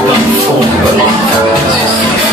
I'm fall in love.